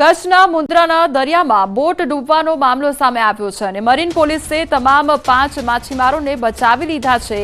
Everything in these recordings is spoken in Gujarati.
કચ્છના મુન્દ્રાના દરિયામાં બોટ ડૂબવાનો મામલો સામે આવ્યો છે અને મરીન પોલીસે તમામ પાંચ માછીમારોને બચાવી લીધા છે.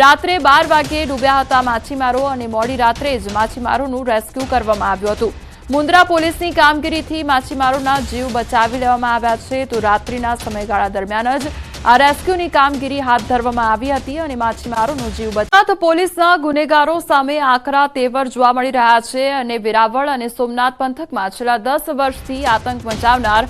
રાત્રે બાર વાગ્યે ડૂબ્યા હતા માછીમારો અને મોડી રાત્રે જ માછીમારોનું રેસ્ક્યુ કરવામાં આવ્યું હતું. મુન્દ્રા પોલીસની કામગીરીથી માછીમારોના જીવ બચાવી લેવામાં આવ્યા છે. તો રાત્રિના સમયગાળા દરમિયાન જ આ રેસ્ક્યુની કામગીરી હાથ ધરવામાં આવી હતી અને માછીમારોનો જીવ બચાવ પોલીસના ગુનેગારો સામે આકરા તેવર જોવા મળી રહ્યા છે અને વેરાવળ અને સોમનાથ પંથકમાં છેલ્લા દસ વર્ષથી આતંક મચાવનાર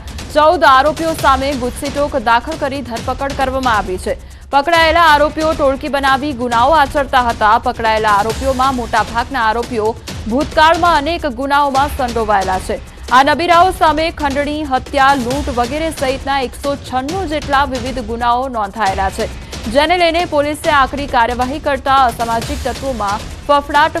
ચૌદ આરોપીઓ સામે ગુસ્સીટોક દાખલ કરી ધરપકડ કરવામાં આવી છે. પકડાયેલા આરોપીઓ ટોળકી બનાવી ગુનાઓ આચરતા હતા. પકડાયેલા આરોપીઓમાં મોટાભાગના આરોપીઓ ભૂતકાળમાં અનેક ગુનાઓમાં સંડોવાયેલા છે. આ નબીરાઓ સામે ખંડણી, હત્યા, લૂંટ વગેરે સહિતના એકસો છન્નું જેટલા વિવિધ ગુનાઓ નોંધાયેલા છે, જેને લઈને પોલીસે આકરી કાર્યવાહી કરતા અસામાજિક તત્વોમાં ફફડાટ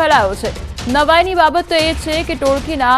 ફેલાયો છે. નવાઈની બાબત તો એ છે કે ટોળકીના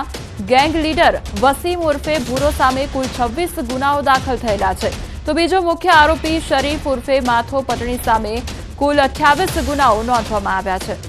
ગેંગ લીડર વસીમ ઉર્ફે ભૂરો સામે કુલ છવ્વીસ ગુનાઓ દાખલ થયેલા છે. તો બીજો મુખ્ય આરોપી શરીફ ઉર્ફે માથો પટણી સામે કુલ અઠ્યાવીસ ગુનાઓ નોંધવામાં આવ્યા છે.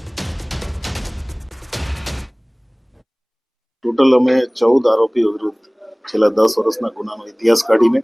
ટોટલ અમે ચૌદ આરોપીઓ વિરુદ્ધ છેલ્લા દસ વર્ષના ગુનાનો ઇતિહાસ કાઢીને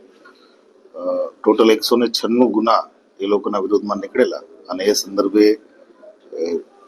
ટોટલ એકસો ને છન્નું ગુના એ લોકોના વિરુદ્ધમાં નીકળેલા અને એ સંદર્ભે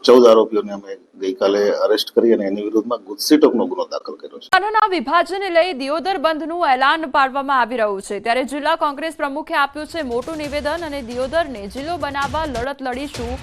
ચૌદ આરોપીઓને અમે ગઈકાલે અરેસ્ટ કરી અને એની વિરુદ્ધમાં ગુજસીટોકનો ગુનો દાખલ કર્યો છે. કાનૂનના વિભાજનને લઈ દિયોદર બંધનું એલાન પાડવામાં આવી રહ્યું છે. ત્યારે જિલ્લા કોંગ્રેસ પ્રમુખે આપ્યું છે મોટું નિવેદન અને દિયોદરને જિલ્લો બનાવવા લડત લડીશું.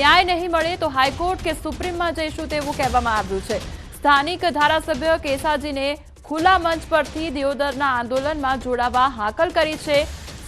ન્યાય નહીં મળે તો હાઈકોર્ટ કે સુપ્રીમમાં જઈશું તેવું કહેવામાં આવ્યું છે. સ્થાનિક ધારાસભ્ય કેસાજીને ખુલ્લા મંચ પરથી દિયોદરના આંદોલનમાં જોડાવા હાકલ કરી છે.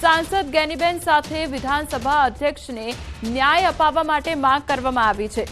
સાંસદ ગેનીબેન સાથે વિધાનસભા અધ્યક્ષને ન્યાય અપાવવા માટે માંગ કરવામાં આવી છે.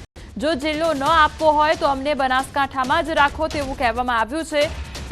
જો જિલ્લો ન આપવો હોય તો અમને બનાસકાંઠામાં જ રાખો તેવું કહેવામાં આવ્યું છે.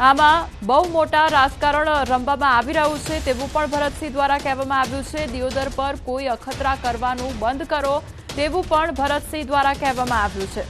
આમાં બહુ મોટા રાજકારણ રમવામાં આવી રહ્યું છે તેવું પણ ભરતસિંહ દ્વારા કહેવામાં આવ્યું છે. દિયોદર પર કોઈ અખતરા કરવાનું બંધ કરો તેવું પણ ભરતસિંહ દ્વારા કહેવામાં આવ્યું છે.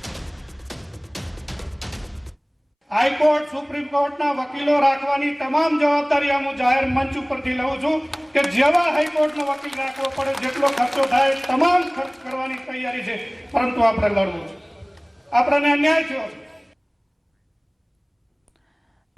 હાઈકોર્ટ, સુપ્રીમ કોર્ટના વકીલો રાખવાની તમામ જવાબદારી હું જાહેર મંચ ઉપરથી લઉં છું કે જેવા હાઈકોર્ટનો વકીલ રાખવો પડે, જેટલો ખર્ચો થાય તમામ ખર્ચ કરવાની તૈયારી છે. પરંતુ આપણે લડવું છે. આપણને અન્યાય થયો છે.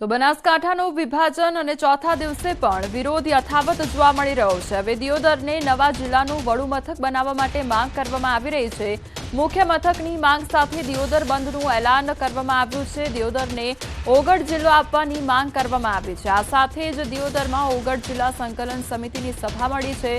તો બનાસકાંઠાનું વિભાજન અને ચોથા દિવસે પણ વિરોધ યથાવત જોવા મળી રહ્યો છે. હવે દિયોદરને નવા જિલ્લાનું વડું મથક બનાવવા માટે માંગ કરવામાં આવી રહી છે. મુખ્ય મથકની માંગ સાથે દિયોદર બંધનું એલાન કરવામાં આવ્યું છે. દિયોદરને ઓગઢ જિલ્લો આપવાની માંગ કરવામાં આવી છે. આ સાથે જ દિયોદરમાં ઓગઢ જિલ્લા સંકલન સમિતિની સભા મળી છે,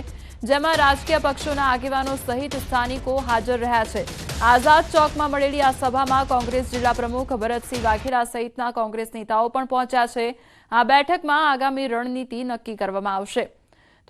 જેમાં રાજકીય પક્ષોના આગેવાનો સહિત સ્થાનિકો હાજર રહ્યા છે. આઝાદ ચોકમાં મળેલી આ સભામાં કોંગ્રેસ જિલ્લા પ્રમુખ ભરતસિંહ વાઘેલા સહિતના કોંગ્રેસ નેતાઓ પણ પહોંચ્યા છે. આ બેઠકમાં આગામી રણનીતિ નક્કી કરવામાં આવશે.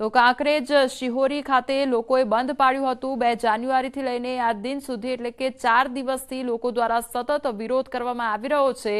તો કાંકરેજ શિહોરી ખાતે લોકોએ બંધ પાડ્યું હતું. બે જાન્યુઆરીથી લઈને આ દિન સુધી એટલે કે ચાર દિવસથી લોકો દ્વારા સતત વિરોધ કરવામાં આવી રહ્યો છે.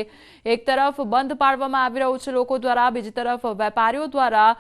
એક તરફ બંધ પાડવામાં આવી રહ્યો છે લોકો દ્વારા, બીજી તરફ વેપારીઓ દ્વારા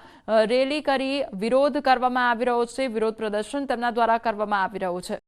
રેલી કરી વિરોધ કરવામાં આવી રહ્યો છે. વિરોધ પ્રદર્શન તેમના દ્વારા કરવામાં આવી રહ્યું છે.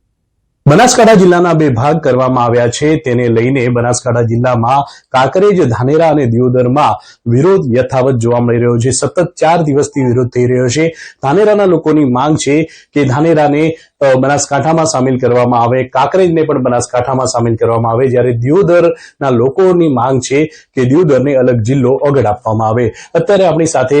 બનાસકાંઠા જિલ્લાના બે ભાગ કરવામાં આવ્યા છે. તેને લઈને બનાસકાંઠા જિલ્લામાં કાંકરેજ, ધાનેરા અને દિયોદરમાં વિરોધ યથાવત જોવા મળી રહ્યો છે. સતત ચાર દિવસથી વિરોધ થઈ રહ્યો છે. ધાનેરાના લોકોની માંગ છે કે ધાનેરાને બનાસકાંઠામાં સામેલ કરવામાં આવે. કાંકરેજને પણ બનાસકાંઠામાં સામેલ કરવામાં આવે. જ્યારે દિયોદરના લોકોની માંગ છે કે દિયોદરને અલગ જિલ્લો અગડ આપવામાં આવે. અત્યારે આપણી સાથે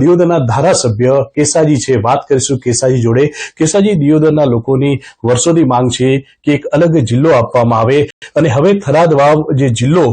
દિયોદરના ધારાસભ્ય કેસાજી છે. વાત કરીશું કેસાજી જોડે. કેસાજી, દિયોદરના લોકોની વર્ષોની માંગ છે કે એક અલગ જિલ્લો આપવામાં આવે. અને હવે થરાદ વાવ જે જિલ્લો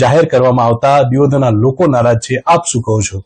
જાહેર કરવામાં આવતા દિયોદરના લોકો નારાજ છે. આપ શું કહો છો?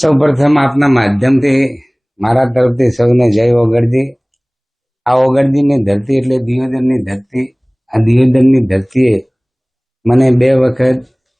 સૌ પ્રથમ આપના માધ્યમથી મારા તરફથી સૌને જય ઓગળજી આ ઓગળદીની ધરતી એટલે દિયોદરની ધરતી. આ દિયોદરની ધરતીએ મને બે વખત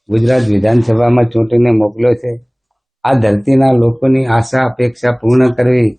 ગુજરાત વિધાનસભામાં ચૂંટીને મોકલ્યો છે. આ ધરતીના લોકોની આશા, અપેક્ષા પૂર્ણ કરવી,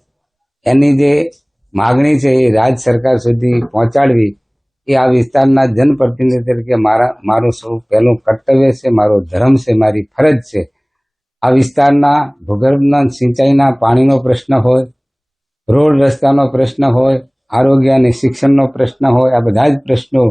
એની જે માગણી છે એ રાજ સરકાર સુધી પહોંચાડવી, એ આ વિસ્તારના જનપ્રતિનિધિ તરીકે મારા, મારું સૌ પહેલું કર્તવ્ય છે, મારો ધર્મ છે, મારી ફરજ છે. આ વિસ્તારના ભૂગર્ભના સિંચાઈના પાણીનો પ્રશ્ન હોય, રોડ રસ્તાનો પ્રશ્ન હોય, આરોગ્ય અને શિક્ષણનો પ્રશ્ન હોય, આ બધા જ પ્રશ્નો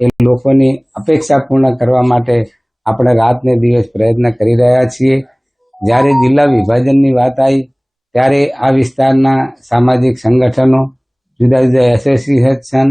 એ લોકોની અપેક્ષા પૂર્ણ કરવા માટે આપણે રાત ને દિવસ પ્રયત્ન કરી રહ્યા છીએ. જ્યારે જિલ્લા વિભાજનની વાત આવી, ત્યારે આ વિસ્તારના સામાજિક સંગઠનો, જુદા જુદા એસોસિએશન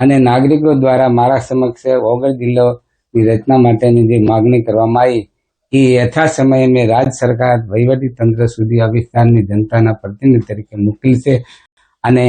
અને નાગરિકો દ્વારા મારા સમક્ષ ઓગળ જિલ્લોની રચના માટેની જે માગણી કરવામાં આવી એ યથા સમયે મેં રાજ્ય સરકાર વહીવટી તંત્ર સુધી આ વિસ્તારની જનતાના પ્રતિનિધિ તરીકે મોકલશે અને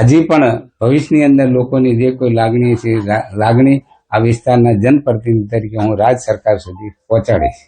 હજી પણ ભવિષ્યની અંદર લોકોની જે કોઈ લાગણી છે લાગણી આ વિસ્તારના જનપ્રતિનિધિ તરીકે હું રાજ્ય સરકાર સુધી પહોંચાડીશ.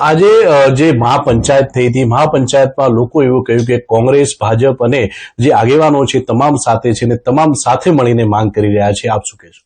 આજે જે મહાપંચાયત થઈ હતી મહાપંચાયતમાં લોકો એવું કહ્યું કે કોંગ્રેસ ભાજપ અને જે આગેવાનો છે તમામ સાથે છે ને તમામ સાથે મળીને માંગ કરી રહ્યા છે. આપ શું કહેશો?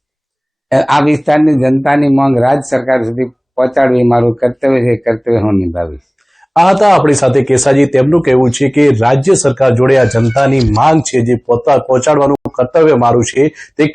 આ વિસ્તારની જનતાની માંગ રાજ્ય સરકાર સુધી પહોંચાડવી મારું કર્તવ્ય છે કર્તવ્ય હું નિભાવીશ. આ હતા આપણી સાથે કેસાજી. તેમનું કહેવું છે કે રાજ્ય સરકાર જોડે આ જનતાની માંગ છે, જે પોતા પહોંચાડવાનું કર્તવ્ય મારું છે, તે